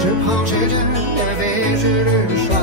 是螃蟹汁，也非是绿霜。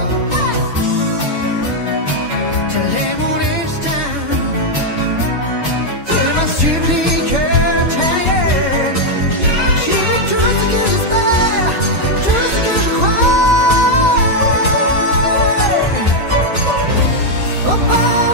Oh, oh.